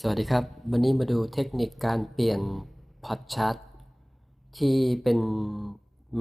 สวัสดีครับ วันนี้มาดูเทคนิคการเปลี่ยนพอร์ตชาร์จที่เป็น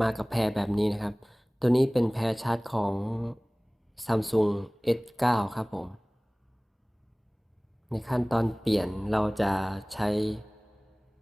มากับแพรแบบนี้นะครับ ตัวนี้เป็นแพรชาร์จของ Samsung S9 ครับผม ในขั้นตอนเปลี่ยนเราจะใช้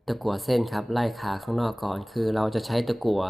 ตะกั่วเส้นครับ ไล่ขาข้างนอกก่อน คือเราจะใช้ตะกั่ว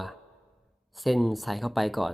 เส้นใส่เข้าไปก่อน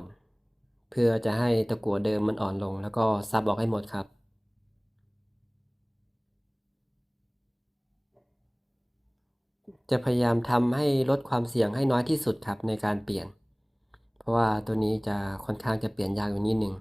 เพื่อจะให้ตะกั่วเดิมมันอ่อนลง แล้วก็ซับออกให้หมดครับ จะพยายามทำให้ลดความเสี่ยงให้น้อยที่สุดครับในการเปลี่ยน เพราะว่าตัวนี้จะค่อนข้างจะเปลี่ยนยากอยู่นิดนึง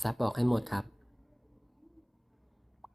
ซับออกให้หมดครับ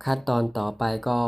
ขั้นตอนต่อไปก็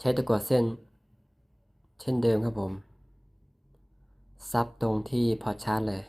ใช้ตะกั่วเส้น เช่นเดิมครับผม ซับตรงที่พอร์ชาร์จเลย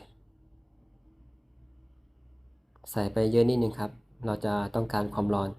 ใส่ไปเยอะนิดนึงครับ เราจะต้องการความร้อน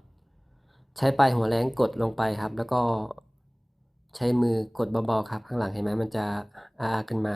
ใช้ปลายหัวแรงกดลงไปครับ แล้วก็ใช้มือกดเบาๆครับ ข้างหลังเห็นไหมมันจะอาขึ้นมา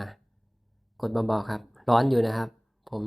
กดเบาๆครับ ร้อนอยู่นะครับ ผม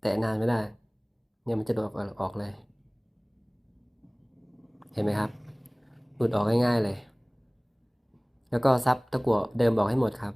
แตะนานไม่ได้เนี่ยมันจะโดดออกเลย เห็นไหมครับหลุดออกง่ายๆเลย แล้วก็ซับตะกั่วเดิมออกให้หมดครับ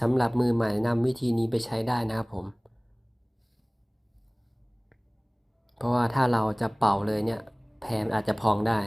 สำหรับมือใหม่นำวิธีนี้ไปใช้ได้นะครับผม เพราะว่าถ้าเราจะเป่าเลยเนี่ยแพรอาจจะพองได้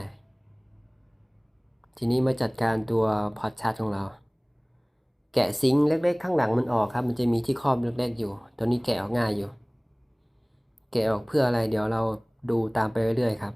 ทีนี้มาจัดการตัวพอร์ตชาร์จของเรา แกะซิงค์เล็กๆ ข้างหลังมันออกครับ มันจะมีที่ครอบเล็กๆอยู่ ตัวนี้แกะออกง่ายอยู่ แกะออกเพื่ออะไรเดี๋ยวเราดูตามไปเรื่อยๆครับ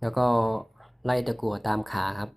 แล้วก็ไล่ตะกั่วตามขาครับ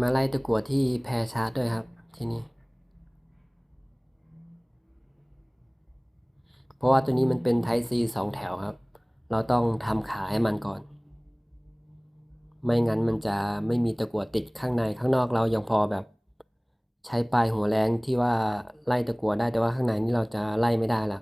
มาไล่ตะกั่วที่แพรชาร์จด้วยครับ ที่นี่ เพราะว่าตัวนี้มันเป็น Type C สองแถวครับ เราต้องทำขาให้มันก่อน ไม่งั้นมันจะไม่มีตะกั่วติดข้างในข้างนอกเรายังพอแบบ ใช้ปลายหัวแรงที่ว่าไล่ตะกั่วได้แต่ว่าข้างในนี่เราจะไล่ไม่ได้ละ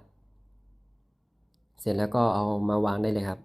เสร็จแล้วก็เอามาวางได้เลยครับ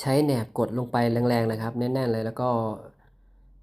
ใช้แหนบกดลงไปแรงๆนะครับ แน่นๆเลยแล้วก็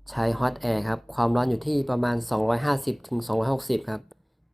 ใช้ฮอตแอร์ครับ ความร้อนอยู่ที่ประมาณ 250ถึง260 ครับ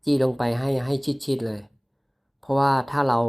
จี้ลงไปให้ให้ชิดๆเลย เพราะว่าถ้าเรา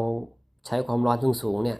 ใช้ความร้อนสูงๆเนี่ย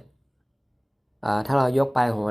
ถ้าเรายกไปหัว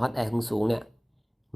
ฮอตแอร์สูงๆเนี่ย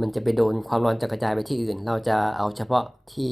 มันจะไปโดนความร้อนจะกระจายไปที่อื่น เราจะเอาเฉพาะที่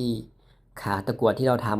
ขาตะกั่วที่เราทำ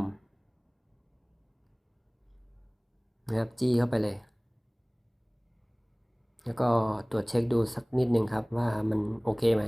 นะครับจี้เข้าไปเลย แล้วก็ตรวจเช็คดูสักนิดหนึ่งครับว่ามันโอเคไหม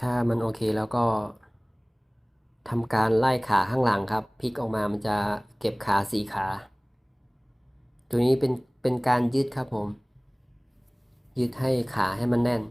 ถ้ามันโอเคแล้วก็ทำการไล่ขาข้างหลังครับพลิกออกมามันจะเก็บขาสี่ขา ตัวนี้เป็นเป็นการยืดครับผม ยืดให้ขาให้มันแน่น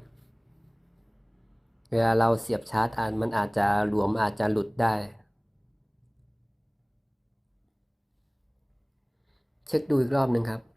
เวลาเราเสียบชาร์จอาจมันอาจจะหลวมอาจจะหลุดได้ เช็คดูอีกรอบหนึ่งครับ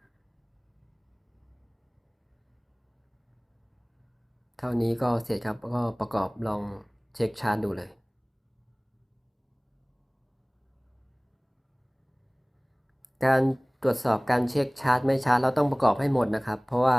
เท่านี้ก็เสร็จครับก็ประกอบลองเช็คชาร์จดูเลย การตรวจสอบการเช็คชาร์จไม่ชาร์จเราต้องประกอบให้หมดนะครับ เพราะว่า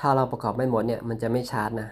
ถ้าเราประกอบไม่หมดเนี่ยมันจะไม่ชาร์จนะ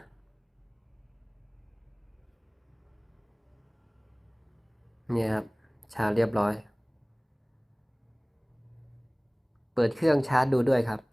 เนี่ยครับชาร์จเรียบร้อย เปิดเครื่องชาร์จดูด้วยครับ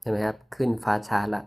เห็นไหมครับ ขึ้นฟ้าชาร์ละ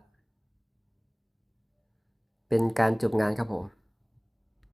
เป็นการจบงานครับผม